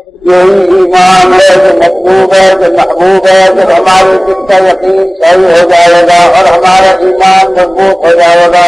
یہی ایمان ہے جو مطلوب ہے جو محبوب ہے جو ہماری دل کا یقین صحیح ہو جائے گا اور ہمارا ایمان مضبوط ہو جائے گا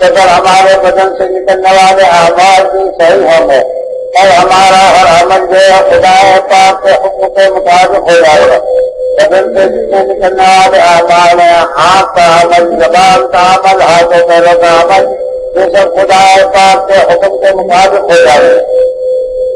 اگر ہمارے بدن سے نکلنے والے آواز بھی صحیح ہوں گے اور ہمارا ہر عمل جو ہے خدا پاک کے حکم کے مطابق ہو جائے گا بدن سے جتنے نکلنے والے اعمال ہے ہاتھ کا عمل زبان کا عمل ہاتھوں پیروں کا عمل یہ سب خدا پاک کے حکم کے مطابق ہو جائے گا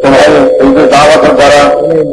দাওয়াতের দ্বারা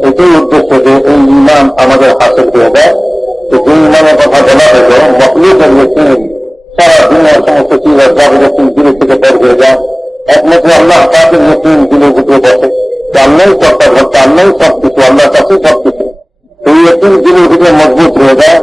এটাই উদ্দেশ্য যে এই ইমান আমাদের হাসিল হয়ে যায় তো যে ইমানের কথা বলা হলো মকলুকের ব্যক্তি সারা দুনিয়ার সমস্ত চিজ যাবতীয় দিনের থেকে বের হয়ে যায় একমাত্র আল্লাহ তাদের নতুন দিনের ভিতরে বসে। আল্লাহই সবটা ঘটছে, আল্লাহই সব কিছু আল্লাহর কাছেই সব কিছু এই একটি দিনের ভিতরে মজবুত হয়ে যায়।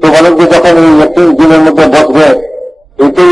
তো যে যখন এই একটি দিনের মধ্যে বসবে এটাই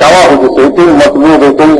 চাওয়া হচ্ছে এটাই মতলুব এটাই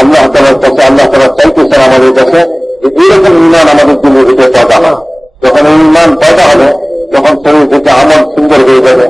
আল্লাহ তালার কাছে আল্লাহ তালা চাইতেছেন আমাদের কাছে যে এইরকম ইমান আমাদের দিনের ভিতরে পয়দা হয় ইমান পয়দা হবে তখন শরীর থেকে আমল সুন্দর হয়ে যাবে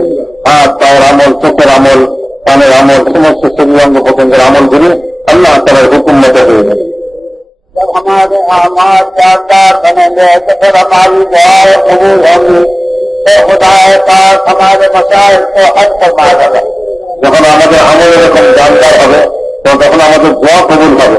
হাত পায়ের আমল চোখের আমল পানের আমল সমস্ত শরীর অঙ্গ প্রত্যঙ্গের আমলগুলি আল্লাহ তালার হুকুম মতো হয়ে যাবে। যখন আমাদের আমল এরকম জানকার হবে তখন আমাদের দোয়া কবুল হবে।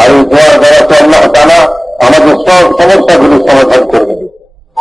আর এই দোয়ার দ্বারা তো আল্লাহ তারা আমাদের সব সমস্যাগুলি সমাধান করবে।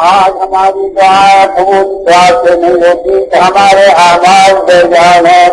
آج ہماری دعائیں قبول دعا سے نہیں ہوتی کہ ہمارے آواز بے جان ہے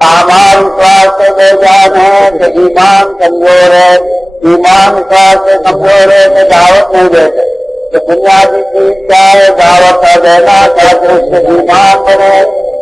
آواز سوار سے بے جان ہے کہ ایمان کمزور ہے، ایمان سوار سے کمزور ہے، کہ دعوت نہیں دیتے۔ تو بنیادی چیز کیا ہے، دعوت کا دینا تاکہ اس سے ایمان بنے۔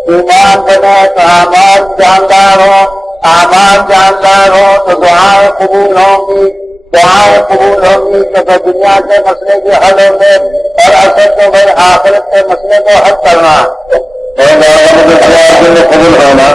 ایمان بنے تو آواز جاندار ہو آواز جاندار ہو تو دعائیں قبول ہوں گی۔ दुआएं कबूल होंगी तो फिर दुनिया के मसले भी हल होंगे और असल तो भाई आखिरत के मसले को हल करना है কারণ আমাদের দোয়ার জন্য কবুল হয় না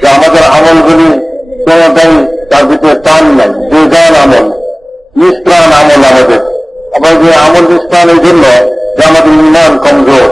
যে আমাদের আমলগুলি কোনটাই তার ভিতরে টান নাই বেজান আমল নিষ্প্রাণ আমল আমাদের আবার যে আমল নিষ্প্রাণ এই জন্য যে আমাদের ইমান কমজোর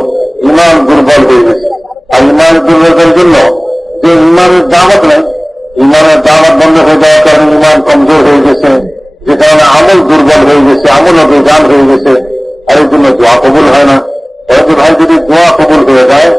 ইমান দুর্বল হয়ে গেছে আর ইমান দুর্বলের জন্য যে ইমানের দাওয়াত নেই ইমানের দাওয়াত বন্ধ হয়ে যাওয়ার কারণে ইমান কমজোর হয়ে গেছে যে কারণে আমল দুর্বল হয়ে গেছে আমলও বেজান হয়ে গেছে আর এই জন্য দোয়া কবুল হয় না হয়তো ভাই যদি দোয়া কবুল হয়ে যায়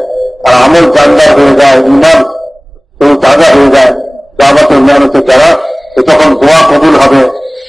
আর আমল জানদার হয়ে যায় ইমান কেউ তাজা হয়ে যায় দাবাতের মেহনতে যারা তো তখন দোয়া কবুল হবে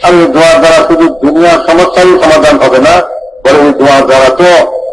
আর এই দোয়ার দ্বারা শুধু দুনিয়ার সমস্যারই সমাধান হবে না বলে এই দোয়ার দ্বারা তো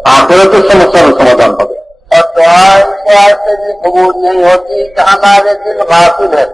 আখেরাতের সমস্যারও সমাধান হবে और दुआ इस वास्ते भी कबूल नहीं होती कि हमारे दिल गाफिल है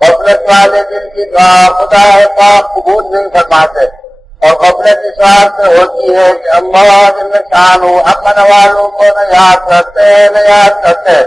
غفلت والے دل کی دعا خدا ہے، پاک قبول نہیں فرماتے۔ اور غفلت اس بات ہوتی ہے کہ اللہ جن شان ہوں امن والوں کو نہ یاد کرتے، نہ یاد کرتے۔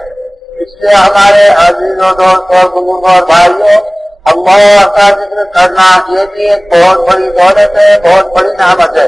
اس لیے ہمارے عزیز و دوست اور بزرگوں اور بھائیوں، اللہ کا ذکر کرنا یہ بھی ایک بہت بڑی دولت ہے، بہت بڑی نعمت ہے۔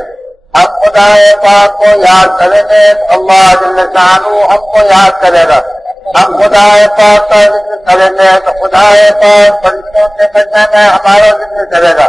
ہم خدا پاک کو یاد کریں گے اللہ جل شان ہم کو یاد کرے گا۔ ہم خدا پاک کا ذکر کریں گے تو خدا پاک فرشتوں کے کرنے میں ہمارا ذکر کرے گا۔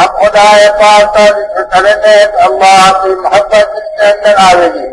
ہم خدا پاک کا ذکر کریں گے تو اللہ کی محبت اس کے اندر آئے گی۔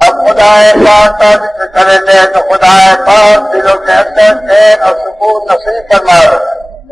ہم خدا پاک کا ذکر کریں گے تو خدا پاک دلوں کے اندر دیر اور سکون نصیب فرمائے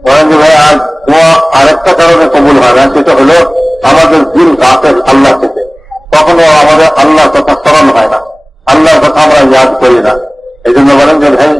آج دعا আরেকটা কারণে কবুল হয় না সেটা হলো আমাদের দিন গাছের আল্লাহ থেকে কখনো আমাদের আল্লাহর কথা স্মরণ হয় না আল্লাহর কথা আমরা ইয়াদ করি না এই জন্য বলেন যে, ভাই,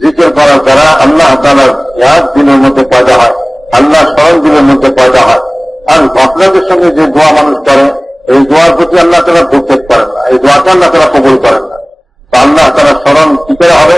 জিকের করার দ্বারা আল্লাহ তালার ইয়াদ দিনের মধ্যে পয়দা হয়, আল্লাহ স্মরণ দিনের মধ্যে পয়দা হয়। আর ঘটনাদের সঙ্গে যে দোয়া মানুষ করে, এই দোয়ার প্রতি আল্লাহ তালা ভূক্ষেপ করেন না, এই দোয়াকে আল্লাহ তালা কবুল করেন না। তো আল্লাহ তালা স্মরণ কি করে হবে?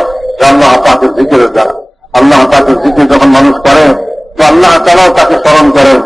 আল্লাহ পাকের জিকের দ্বারা। আল্লাহ তাকে জিকির যখন মানুষ করে, তো আল্লাহ তারাও তাকে স্মরণ করেন।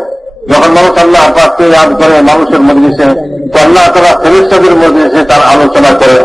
যখন মানুষ আল্লাহ পাককে ইয়াদ করে মানুষের মজলিসে, তো আল্লাহ তারা ফেরিস্তাদের মজলিসে তার আলোচনা করে।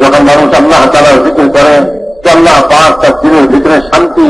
যখন মানুষ আল্লাহ তারা জিকির করে তো আল্লাহ পাক তার দিনের ভিতরে শান্তি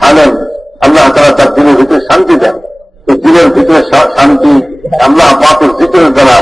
ঢালেন আল্লাহ তারা তার দিনের ভিতরে শান্তি দেন তো দিনের ভিতরে শা- শান্তি আল্লাহ পাকের জিকিরের দ্বারা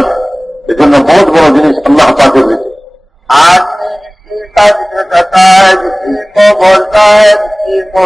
এজন্য বহুত বড় জিনিস আল্লাহ পাকের জিকির आदमी जिस चीज का जिक्र करता है जिस चीज को बोलता है जिस चीज को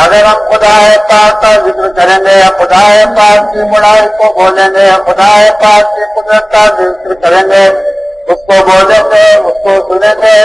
اگر ہم خدا پاک کا ذکر کریں گے خدا پاک کی بڑائی کو بولیں گے خدا پاک کی قدرت کا ذکر کریں گے، اس کو بولیں گے اس کو سنیں گے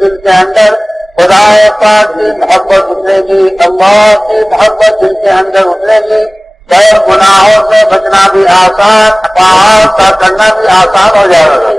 دل کے اندر خدا پاک کی محبت اترے گی، اللہ کی محبت دل کے اندر اترے گی، غیر گناہوں سے بچنا بھی آسان، پہاڑ کا کرنا بھی آسان ہو جائے گا۔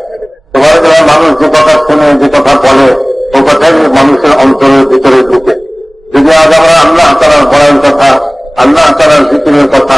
তোমার যারা মানুষ যে কথা শুনে যে কথা বলে مانو سے ہم অন্তরের ভিতরে ঢুকে যদি আজ আমরা আল্লাহ তালার বড়ার কথা, আল্লাহ তালার ভিতরের কথা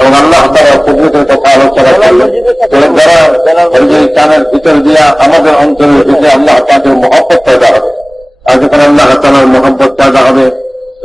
এবং আল্লাহ তালার প্রকৃতির কথা আলোচনা করি এবং যারা যে কানের ভিতর দিয়া আমাদের অন্তরের ভিতরে আল্লাহ তাদের মহব্বত পয়দা হবে। আর যখন আল্লাহ তালার মহব্বত পয়দা হবে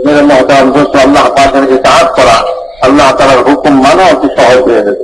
মেরে মহতার আল্লাহ পাকের কাজ করা, আল্লাহ তালার হুকুম মানা অতি সহজ হয়ে যাবে।